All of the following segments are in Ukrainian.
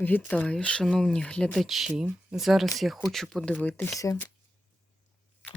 Вітаю, шановні глядачі. Зараз я хочу подивитися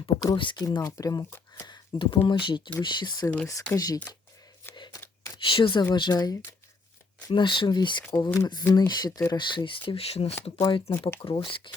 Покровський напрямок. Допоможіть вищі сили, скажіть, що заважає нашим військовим знищити рашистів, що наступають на Покровськ,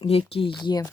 які є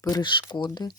перешкоди,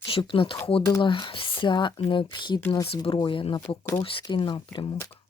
щоб надходила вся необхідна зброя на Покровський напрямок.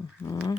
Ага.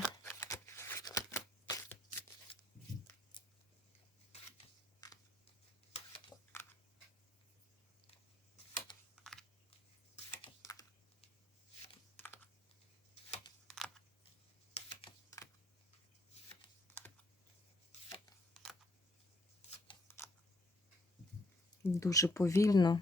Дуже повільно.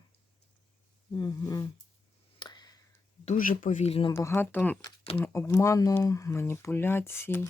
Угу. Дуже повільно, багато обману, маніпуляцій.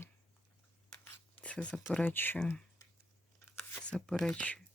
Це заперечую. Заперечую.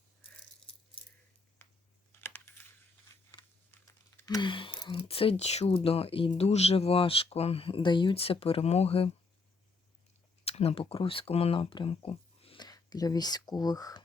Це чудо і дуже важко даються перемоги на Покровському напрямку для військових.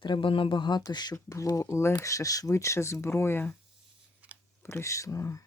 Треба набагато, щоб було легше, швидше зброя прийшла.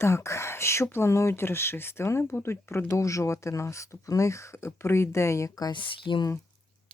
Так, що планують расисти? Вони будуть продовжувати наступ. У них прийде якась їм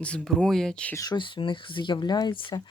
зброя чи щось у них з'являється,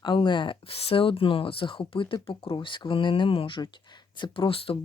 але все одно захопити Покровськ вони не можуть. Це просто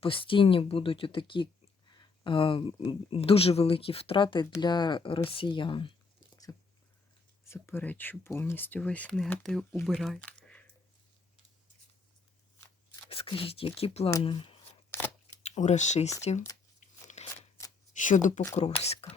постійні будуть отакі е, дуже великі втрати для росіян. Це заперечу повністю весь негатив убираю. Скажіть, які плани у расистів щодо Покровська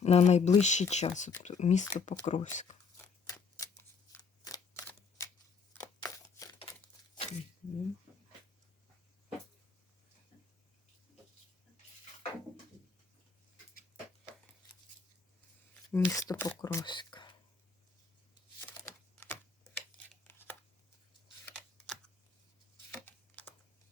на найближчий час, от місто Покровськ? Місто Покровськ.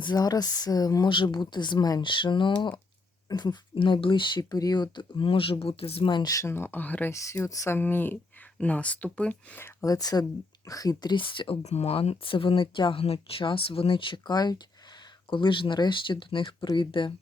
Зараз е, може бути зменшено в найближчий період може бути зменшено агресію, самі наступи, але це хитрість, обман, це вони тягнуть час, вони чекають, коли ж нарешті до них прийде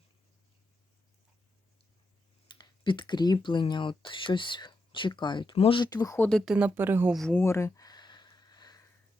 підкріплення, от щось чекають. Можуть виходити на переговори,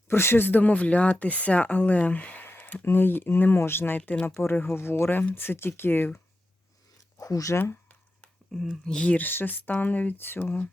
про щось домовлятися, але не, не можна йти на переговори. Це тільки хуже, гірше стане від цього.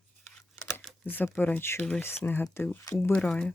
Заперечую весь негатив, убираю.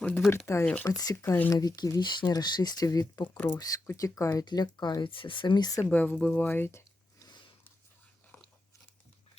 Одвертає, отсікає на віки вічні рашистів від Покровську. Тікають, лякаються, самі себе вбивають.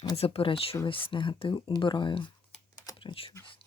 Заперечую весь негатив, убираю. Заперечую весь.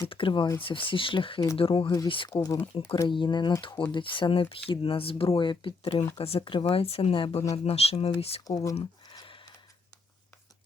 Відкриваються всі шляхи, дороги військовим України. Надходить вся необхідна зброя, підтримка. Закривається небо над нашими військовими.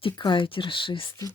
Тікають рашисти.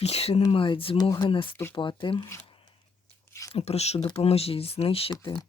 Більше не мають змоги наступати. Прошу, допоможіть знищити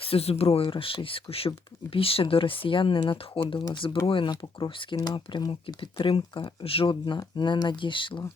всю зброю рашистську, щоб більше до росіян не надходила зброя на Покровський напрямок і підтримка жодна не надійшла.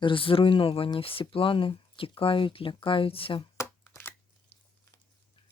Зруйновані всі плани, тікають, лякаються.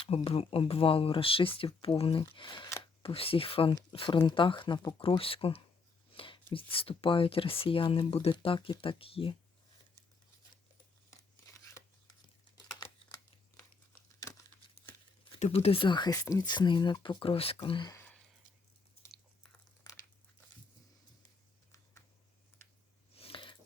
Об- Обвалу рашистів повний по всіх фронтах на Покровську. Відступають росіяни, буде так і так є. Де буде захист міцний над Покровськом.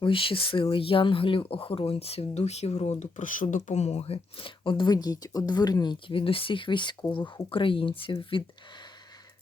Вищі сили, янголів, охоронців, духів роду, прошу допомоги. Одведіть, одверніть від усіх військових, українців, від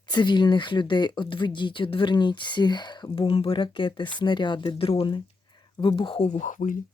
цивільних людей. Одведіть, одверніть всі бомби, ракети, снаряди, дрони, вибухову хвилю.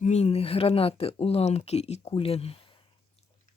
Міни, гранати, уламки і кулі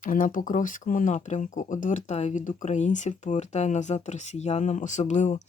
на Покровському напрямку одвертає від українців, повертає назад росіянам, особливо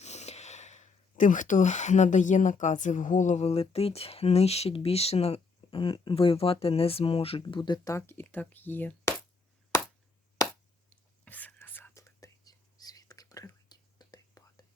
тим, хто надає накази, в голови летить, нищить, більше воювати не зможуть. Буде так і так є. Все назад летить. Звідки прилетить, туди й падає.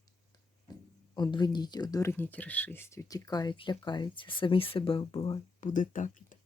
Одведіть, одверніть рашистів, тікають, лякаються, самі себе вбивають. Буде так і так.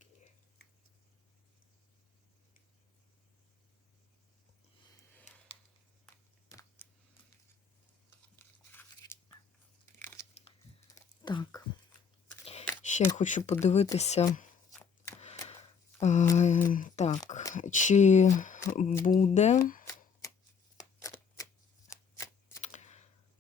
Так. Ще я хочу подивитися. Е, так, чи буде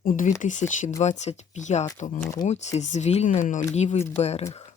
у 2025 році звільнено лівий берег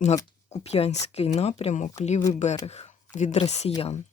на Куп'янський напрямок, лівий берег від росіян.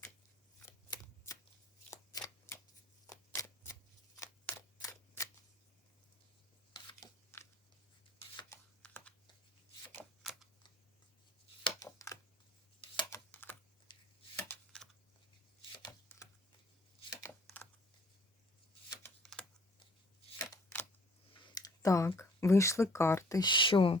Так, вийшли карти, що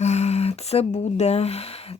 е, це буде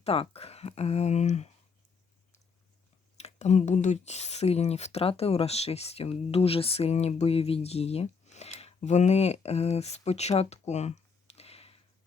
так. ем, Там будуть сильні втрати у рашистів, дуже сильні бойові дії. Вони е, спочатку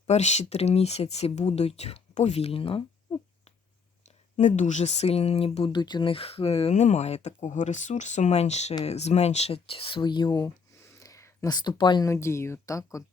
перші три місяці будуть повільно, не дуже сильні будуть, у них е, немає такого ресурсу, менше зменшать свою наступальну дію. Так, от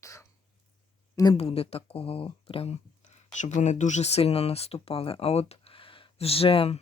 не буде такого, прям, щоб вони дуже сильно наступали. А от вже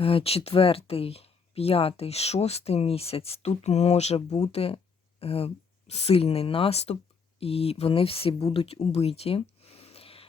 е, четвертий, п'ятий, шостий місяць тут може бути е, сильний наступ, і вони всі будуть убиті.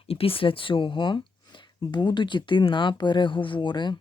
І після цього будуть йти на переговори,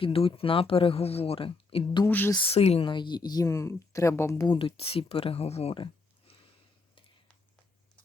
підуть на переговори. І дуже сильно їм треба будуть ці переговори.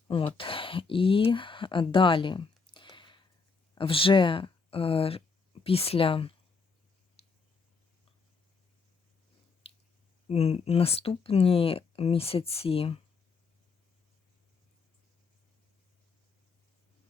От. І е, далі, вже е, після наступні місяці,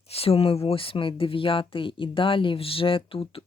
сьомий, восьмий, дев'ятий і далі вже тут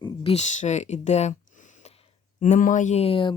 більше іде, немає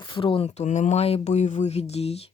фронту, немає бойових дій.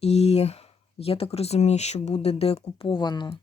І я так розумію, що буде деокуповано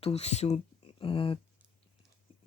ту всю е,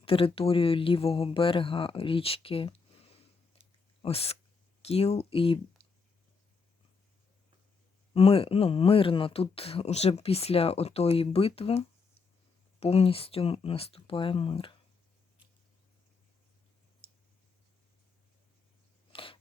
територію лівого берега річки Оскіл і ми, ну, мирно. Тут вже після отої битви повністю наступає мир.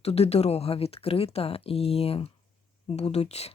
Туди дорога відкрита і будуть,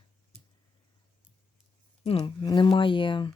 ну, немає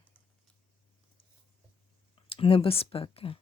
небезпеки.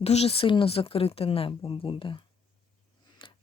Дуже сильно закрите небо буде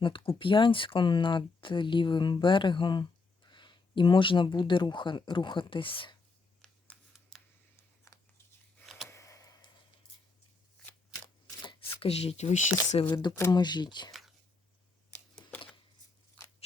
над Куп'янськом, над лівим берегом, і можна буде руха, рухатись. Скажіть, вищі сили, допоможіть.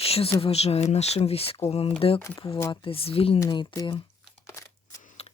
Що заважає нашим військовим деокупувати, звільнити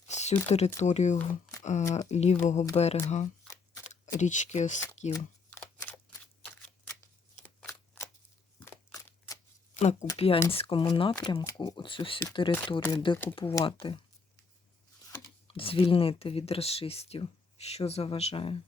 всю територію е, лівого берега річки Оскіл? На Куп'янському напрямку оцю всю територію декупувати, звільнити від расистів. Що заважає?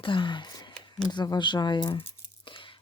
Так, заважає.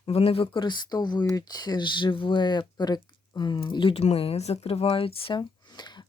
Вони використовують живе пере... м, людьми, закриваються.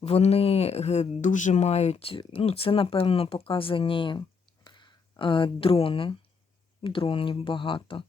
Вони е, дуже мають, ну, це, напевно, показані е, дрони. Дронів багато.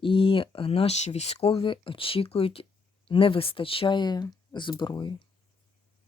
І наші військові очікують, не вистачає зброї.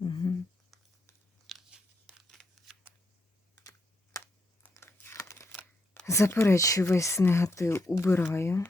Угу. Заперечую весь негатив, убираю.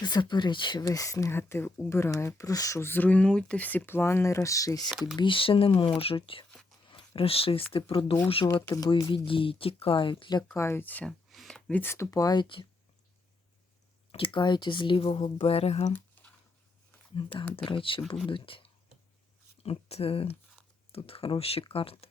Заперечую весь негатив, убираю. Прошу, зруйнуйте всі плани рашистські. Більше не можуть рашисти продовжувати бойові дії. Тікають, лякаються, відступають, тікають із лівого берега. Да, до речі, будуть. От е, тут хороші карти.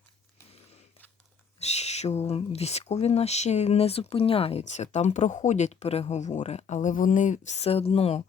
Що військові наші не зупиняються, там проходять переговори, але вони все одно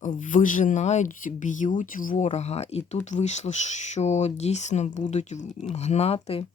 вижинають, б'ють ворога. І тут вийшло, що дійсно будуть гнати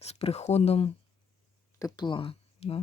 з приходом тепла. Да?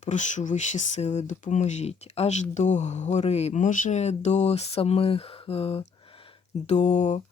Прошу вищі сили, допоможіть. Аж до гори, може до самих е, до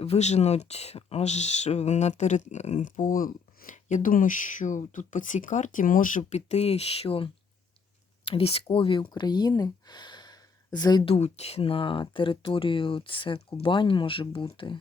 виженуть аж на тери... по. Я думаю, що тут по цій карті може піти, що військові України зайдуть на територію, це Кубань може бути.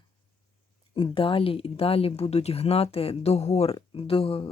І далі, і далі будуть гнати до гор, до,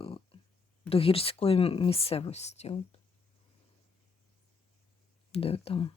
до гірської місцевості. От. Де там?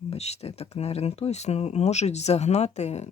Бачите, я так не орієнтуюсь, ну, можуть загнати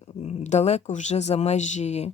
далеко вже за межі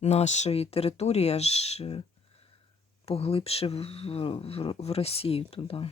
нашої території, аж е, поглибше в, в, в Росію туди.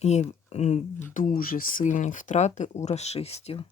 І дуже сильні втрати у расистів.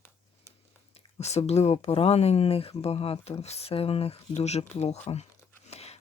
Особливо поранених багато, все у них дуже плохо.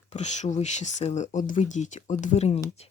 Прошу вищі сили, одведіть, одверніть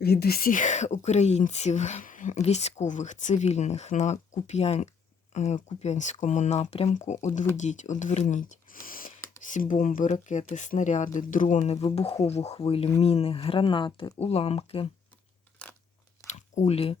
від усіх українців, військових, цивільних на Куп'ян... е, Куп'янському напрямку. Одведіть, одверніть всі бомби, ракети, снаряди, дрони, вибухову хвилю, міни, гранати, уламки, кулі,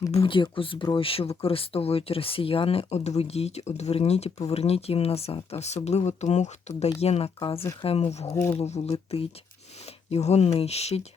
будь-яку зброю, що використовують росіяни, одведіть, одверніть і поверніть їм назад. Особливо тому, хто дає накази, хай йому в голову летить, його нищить.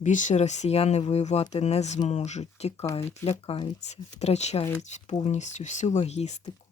Більше росіяни воювати не зможуть, тікають, лякаються, втрачають повністю всю логістику.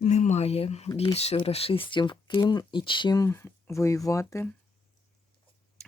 Немає більше расистів ким і чим воювати,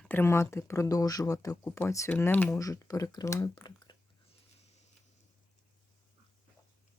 тримати, продовжувати окупацію не можуть. Перекриваю, перекриваю.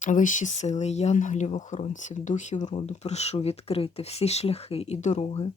Вищі сили, янголів, охоронців, духів роду, прошу відкрити всі шляхи і дороги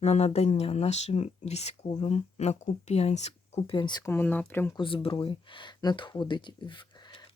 на надання нашим військовим на Куп'янськ, Куп'янському напрямку зброї. Надходить в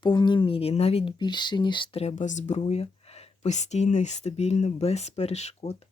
повній мірі, навіть більше, ніж треба, зброя постійно і стабільно, без перешкод.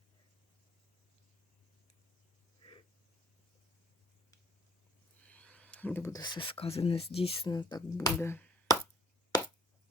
Де буде все сказане, здійснено, так буде.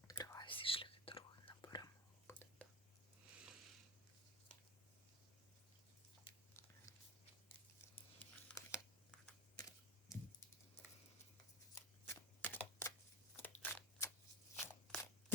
Відкриваю всі шляхи дороги на перемогу. Буде так.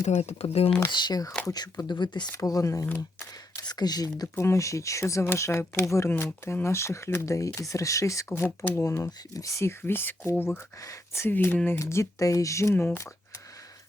Давайте подивимось ще, хочу подивитись полонені. Скажіть, допоможіть, що заважає повернути наших людей із рашистського полону, всіх військових, цивільних, дітей, жінок,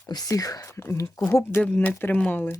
усіх, кого б де б не тримали.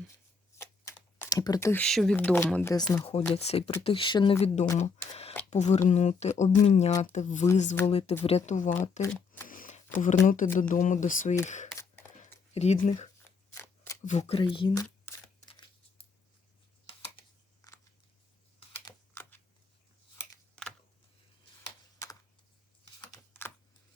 І про тих, що відомо, де знаходяться, і про тих, що невідомо, повернути, обміняти, визволити, врятувати, повернути додому до своїх рідних в Україну.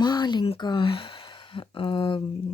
Маленька,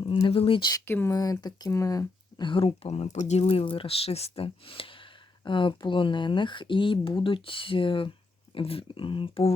невеличкими такими групами поділили расисти полонених і будуть, е,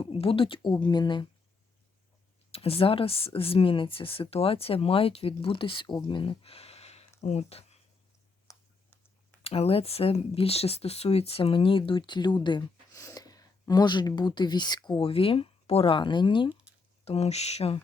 будуть обміни. Зараз зміниться ситуація, мають відбутись обміни. От. Але це більше стосується, мені йдуть люди. можуть бути військові, поранені, тому що,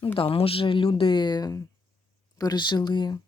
ну да, може, люди пережили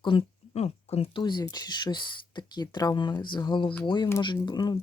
кон, ну, контузію чи щось такі травми з головою, можуть ну,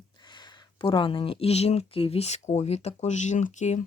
поранені. І жінки, військові також жінки.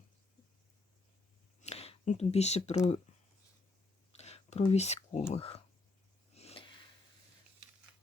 Ну, тут більше про, про військових.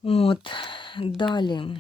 От, далі.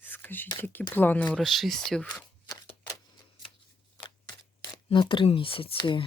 Скажіть, які плани у расистів на три місяці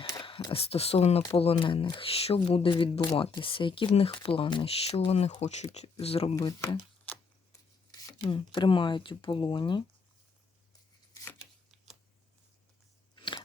стосовно полонених? Що буде відбуватися? Які в них плани? Що вони хочуть зробити? Тримають у полоні.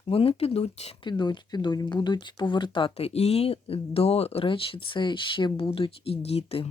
Вони підуть, підуть, підуть, будуть повертати. І, до речі, це ще будуть і діти.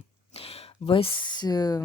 Весь е,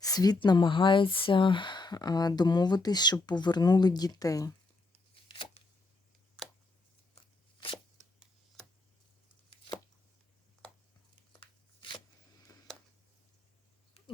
світ намагається домовитись, щоб повернули дітей.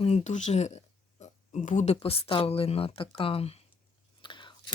Дуже буде поставлена така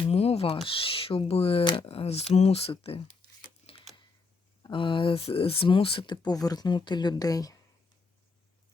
умова, щоб змусити, е, змусити повернути людей.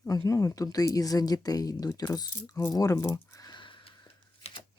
Ну, тут і за дітей йдуть розговори, бо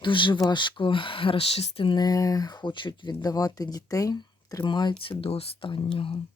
дуже важко. Расисти не хочуть віддавати дітей, тримаються до останнього.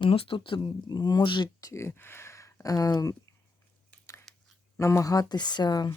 У нас тут можуть е, намагатися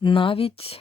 навіть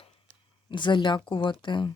залякувати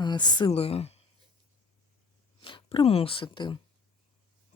е, силою, примусити,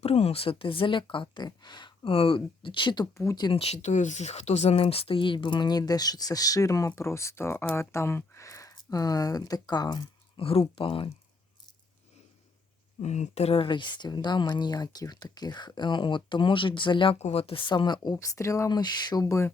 примусити, залякати. Е, Чи то Путін, чи то хто за ним стоїть, бо мені йде, що це ширма просто, а там е, така група терористів, да, маніяків таких, Е, от, то можуть залякувати саме обстрілами, щоб е,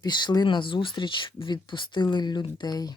пішли на зустріч, відпустили людей.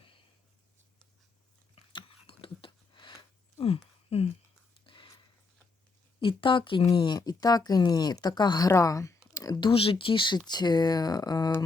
І так, і ні, і так, і ні. Така гра. Дуже тішить, е, е,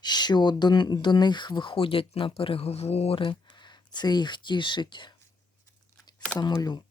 що до, до них виходять на переговори. Це їх тішить самолюб,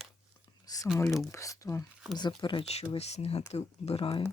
самолюбство. Заперечую весь негатив убираю.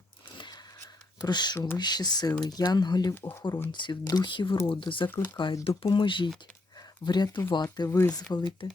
Прошу вищі сили, янголів-охоронців, духів роду, закликаю, допоможіть врятувати, визволити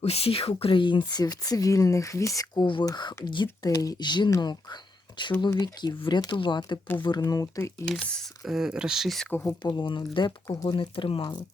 усіх українців, цивільних, військових, дітей, жінок, чоловіків, врятувати, повернути із е, рашистського полону, де б кого не тримали.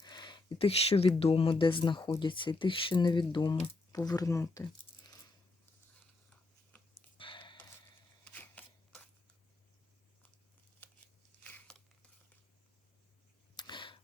І тих, що відомо, де знаходяться, і тих, що невідомо, повернути.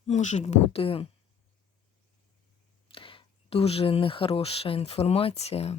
Можуть бути дуже нехороша інформація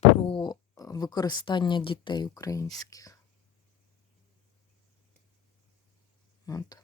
про використання дітей українських. От.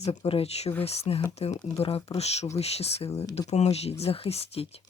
Заперечую весь негатив, убираю, прошу вищі сили, допоможіть, захистіть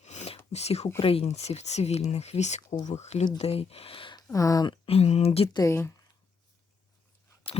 усіх українців, цивільних, військових, людей, дітей,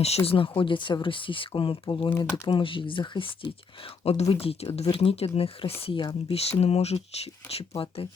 що знаходяться в російському полоні, допоможіть, захистіть, одведіть, одверніть одних росіян. Більше не можуть чіпати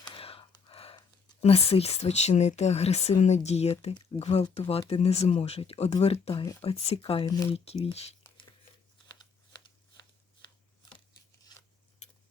насильство чинити, агресивно діяти, гвалтувати не зможуть. Одвертає, відсікає на які вічі.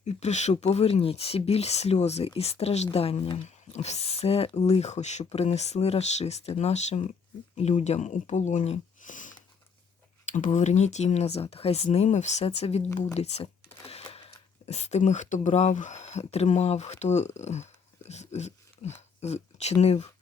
І прошу, поверніть біль, сльози і страждання, все лихо, що принесли рашисти нашим людям у полоні. Поверніть їм назад. Хай з ними все це відбудеться. З тими, хто брав, тримав, хто е, чинив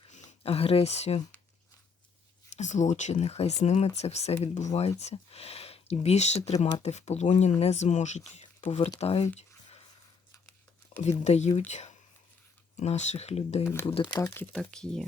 агресію, злочини. Хай з ними це все відбувається. І більше тримати в полоні не зможуть. Повертають, віддають наших людей. Буде так і так є.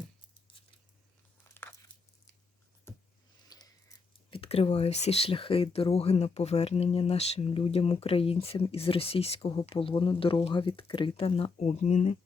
Відкриваю всі шляхи і дороги на повернення нашим людям, українцям із російського полону. Дорога відкрита на обміни.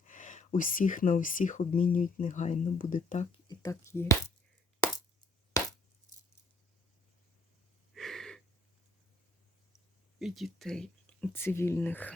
Усіх на усіх обмінюють негайно. Буде так і так є. І дітей, і цивільних,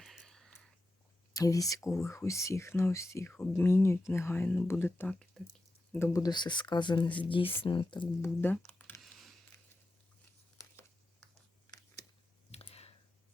військових, усіх на усіх обмінюють негайно. Буде так і так. Да буде все сказане, здійснено, так буде.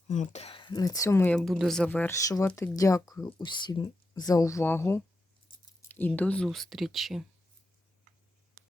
От, на цьому я буду завершувати. Дякую усім за увагу і до зустрічі!